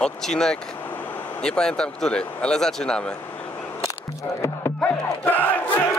odcinek. Nie pamiętam który, ale zaczynamy. Prys!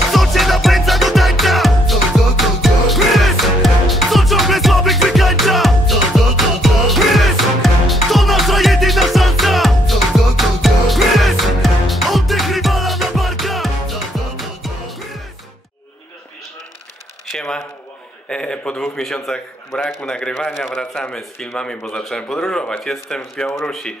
Po dwóch miesiącach braku nagrywania wracamy z filmami, bo zacząłem podróżować. Jestem w Białorusi.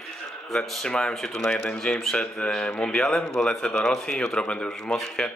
Zatrzymałem się tu na jeden dzień przed e, mundialem, bo lecę do Rosji. Jutro będę już w Moskwie.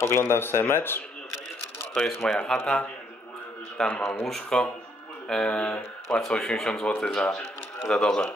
Oglądam sobie mecz. To jest moja chata. Tam mam łóżko. E, płacę 80 zł za, za dobę.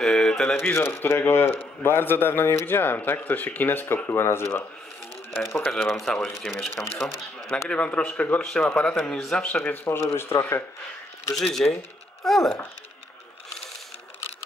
E, telewizor, którego bardzo dawno nie widziałem, tak? To się kineskop chyba nazywa. E, Pokażę wam całość, gdzie mieszkam, co? Nagrywam troszkę gorszym aparatem niż zawsze, więc może być trochę brzydziej, ale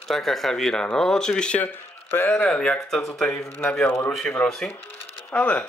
taka Hawira. No oczywiście PRL, jak to tutaj na Białorusi, w Rosji, ale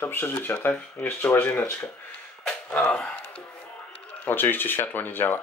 do przeżycia, tak? Jeszcze łazieneczka. Oczywiście światło nie działa.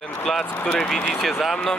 Ten plac, który widzicie za mną,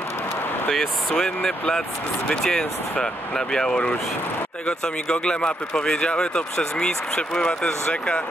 to jest słynny plac zwycięstwa na Białorusi. Tego co mi Google Mapy powiedziały, to przez Mińsk przepływa też rzeka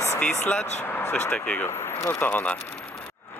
Swislacz, coś takiego. No to ona.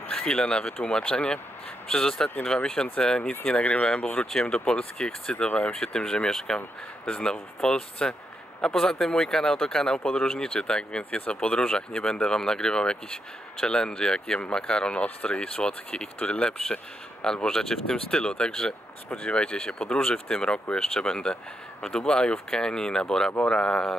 Chwilę na wytłumaczenie. Przez ostatnie dwa miesiące nic nie nagrywałem, bo wróciłem do Polski. Ekscytowałem się tym, że mieszkam znowu w Polsce. A poza tym mój kanał to kanał podróżniczy, tak? Więc jest o podróżach. Nie będę wam nagrywał jakichś challenge, jak jem makaron ostry i słodki i który lepszy, albo rzeczy w tym stylu. Także spodziewajcie się podróży. W tym roku jeszcze będę w Dubaju, w Kenii, na Bora Bora,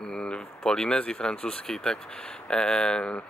mm, w Polinezji francuskiej, tak? Eee,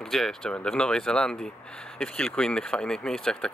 gdzie jeszcze będę? W Nowej Zelandii i w kilku innych fajnych miejscach, tak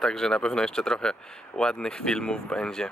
także na pewno jeszcze trochę ładnych filmów będzie.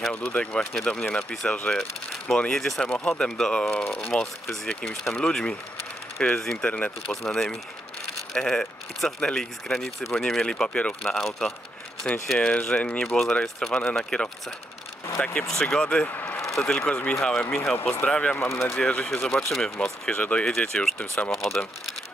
Michał Dudek właśnie do mnie napisał, że bo on jedzie samochodem do Moskwy z jakimiś tam ludźmi e, z internetu poznanymi e, i cofnęli ich z granicy, bo nie mieli papierów na auto. W sensie, że nie było zarejestrowane na kierowcę. Takie przygody to tylko z Michałem. Michał, pozdrawiam. Mam nadzieję, że się zobaczymy w Moskwie, że dojedziecie już tym samochodem.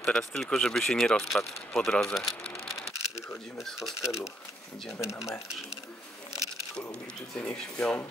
Teraz tylko, żeby się nie rozpadł po drodze. Wychodzimy z hostelu. Idziemy na mecz. Kolumbijczycy niech śpią.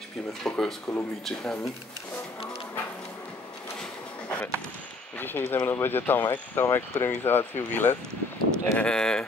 Śpimy w pokoju z Kolumbijczykami. Dzisiaj ze mną będzie Tomek. Tomek, który mi załatwił bilet. Eee,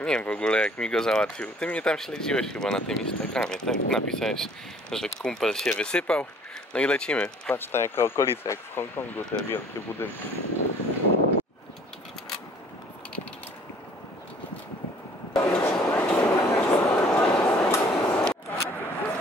nie wiem w ogóle jak mi go załatwił. Ty mnie tam śledziłeś chyba na tym Instagramie, tak? Napisałeś, że kumpel się wysypał. No i lecimy. Patrz na jako okolice, jak w Hongkongu te wielkie budynki.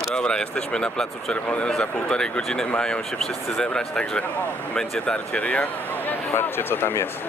Dobra, jesteśmy na Placu Czerwonym. Za półtorej godziny mają się wszyscy zebrać, także będzie darcie ryja. Patrzcie co tam jest.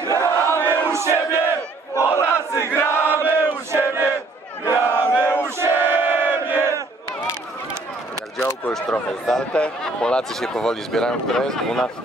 Gramy u siebie! Polacy gramy u siebie! Gramy u siebie! Gardziołko już trochę zdarte. Polacy się powoli zbierają. Która jest? 12.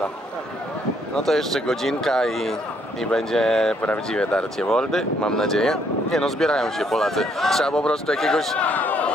No to jeszcze godzinka i, i będzie prawdziwe darcie mordy, mam nadzieję. Nie no, zbierają się Polacy. Trzeba po prostu jakiegoś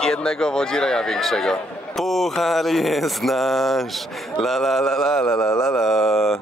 jednego wodzireja większego. Puchar jest nasz, la la la la la la la.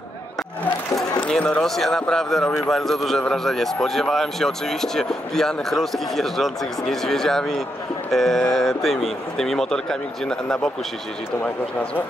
Nie no, Rosja naprawdę robi bardzo duże wrażenie. Spodziewałem się oczywiście pijanych ruskich jeżdżących z niedźwiedziami e, tymi, tymi motorkami, gdzie na, na boku się siedzi. To ma jakąś nazwę?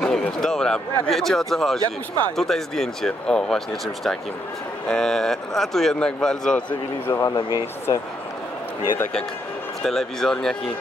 Nie wiesz. Dobra, wiecie o co chodzi. Tutaj zdjęcie. O, właśnie czymś takim. E, a tu jednak bardzo cywilizowane miejsce. Nie tak jak w telewizorniach i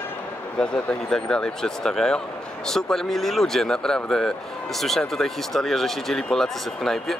gazetach i tak dalej przedstawiają. Super mili ludzie, naprawdę. Słyszałem tutaj historię, że siedzieli Polacy sobie w knajpie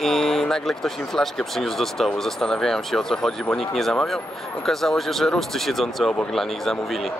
i nagle ktoś im flaszkę przyniósł do stołu. Zastanawiają się o co chodzi, bo nikt nie zamawiał. Okazało się, że Ruscy siedzący obok dla nich zamówili.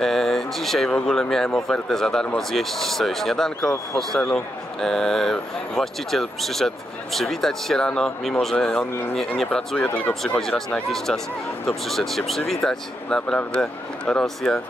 E, dzisiaj w ogóle miałem ofertę za darmo zjeść sobie śniadanko w hostelu. E, właściciel przyszedł przywitać się rano, mimo że on nie, nie pracuje, tylko przychodzi raz na jakiś czas, to przyszedł się przywitać. Naprawdę Rosja,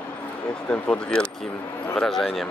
jestem pod wielkim wrażeniem.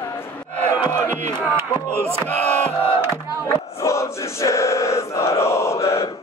Polska złączy się z narodem.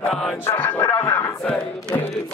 Tańczą kibice, kiedy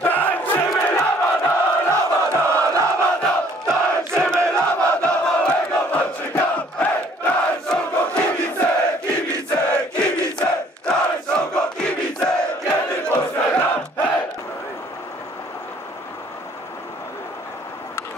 Tańczymy lawada, lawada, lawada, tańczymy lawada małego Walczyka. Hej, tańczą go kibice, kibice, kibice, tańczą go kibice, kiedy Polska gra. Hej!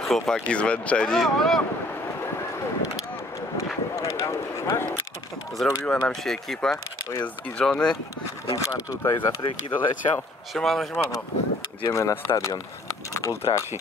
Chłopaki zmęczeni. Zrobiła nam się ekipa. To jest i żony, i pan tutaj z Afryki doleciał. Siemano, siemano. Idziemy na stadion. Ultrasi.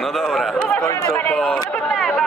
No dobra, w końcu po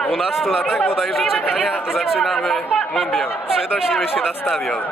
12 latach bodajże czekania zaczynamy mundial. Przenosimy się na stadion.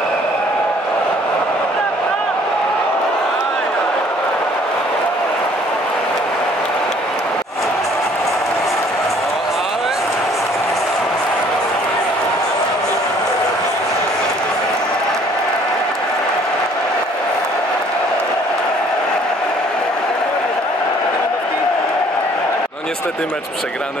Niestety mecz przegrany.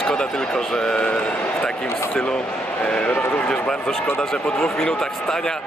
Szkoda tylko, że w takim stylu. E, Również bardzo szkoda, że po dwóch minutach stania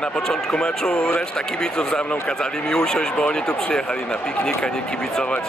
na początku meczu reszta kibiców za mną kazali mi usiąść, bo oni tu przyjechali na piknik, a nie kibicować.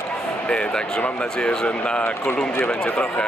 E, Także mam nadzieję, że na Kolumbię będzie trochę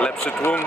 lepszy tłum.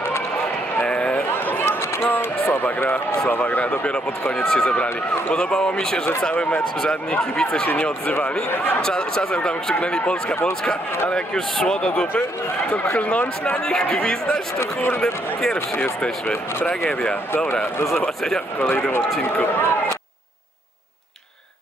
Słaba gra, słaba gra, dopiero pod koniec się zebrali. Podobało mi się, że cały mecz żadni kibice się nie odzywali. Cza, czasem tam krzyknęli Polska, Polska, ale jak już szło do dupy, to klnąć na nich, gwizdać, to kurde, pierwsi jesteśmy. Tragedia. Dobra, do zobaczenia w kolejnym odcinku.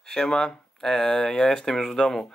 Siema, e, ja jestem już w domu.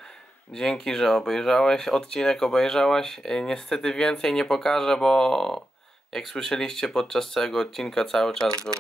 Dzięki, że obejrzałeś. Odcinek obejrzałeś. E, niestety więcej nie pokażę, bo jak słyszeliście podczas całego odcinka cały czas był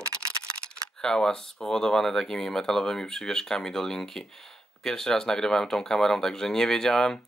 hałas spowodowany takimi metalowymi przywieszkami do linki. Pierwszy raz nagrywałem tą kamerą, także nie wiedziałem,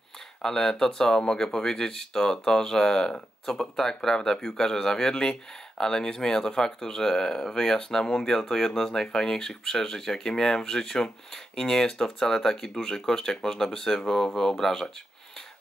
ale to co mogę powiedzieć to to, że co, tak, prawda, piłkarze zawiedli, ale nie zmienia to faktu, że wyjazd na mundial to jedno z najfajniejszych przeżyć, jakie miałem w życiu i nie jest to wcale taki duży koszt, jak można by sobie wyo- wyobrażać.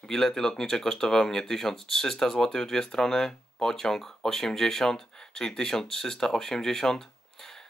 Bilety lotnicze kosztowały mnie 1300 zł w dwie strony, pociąg 80, czyli 1380.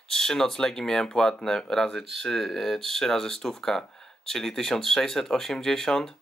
Trzy noclegi miałem płatne razy 3, 3 razy stówka, czyli 1680.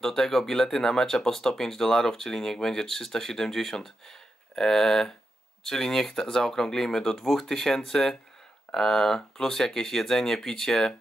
Do tego bilety na mecze po 105 dolarów, czyli niech będzie 370. E, czyli niech zaokrąglimy do 2000 e, plus jakieś jedzenie, picie,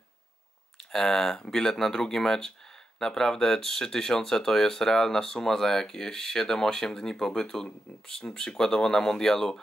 e, bilet na drugi mecz. Naprawdę 3000 to jest realna suma za jakieś 7-8 dni pobytu, przy- przykładowo na mundialu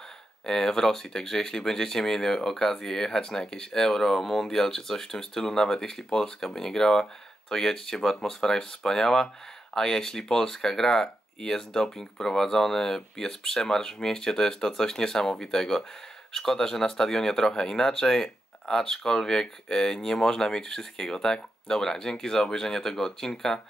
e, w Rosji. Także jeśli będziecie mieli okazję jechać na jakieś Euro, Mundial czy coś w tym stylu, nawet jeśli Polska by nie grała, to jedźcie, bo atmosfera jest wspaniała. A jeśli Polska gra i jest doping prowadzony, jest przemarsz w mieście, to jest to coś niesamowitego. Szkoda, że na stadionie trochę inaczej, aczkolwiek e, nie można mieć wszystkiego, tak? Dobra, dzięki za obejrzenie tego odcinka.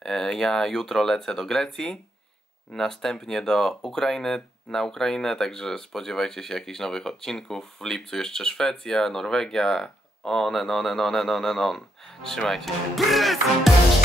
E, Ja jutro lecę do Grecji, następnie do Ukrainy, na Ukrainę, także spodziewajcie się jakichś nowych odcinków. W lipcu jeszcze Szwecja, Norwegia, one, one, one, one, one. Trzymajcie się.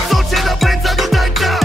Co cię napędza do tańca?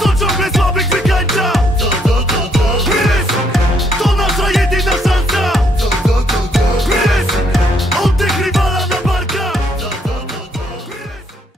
Co, ciągle słabych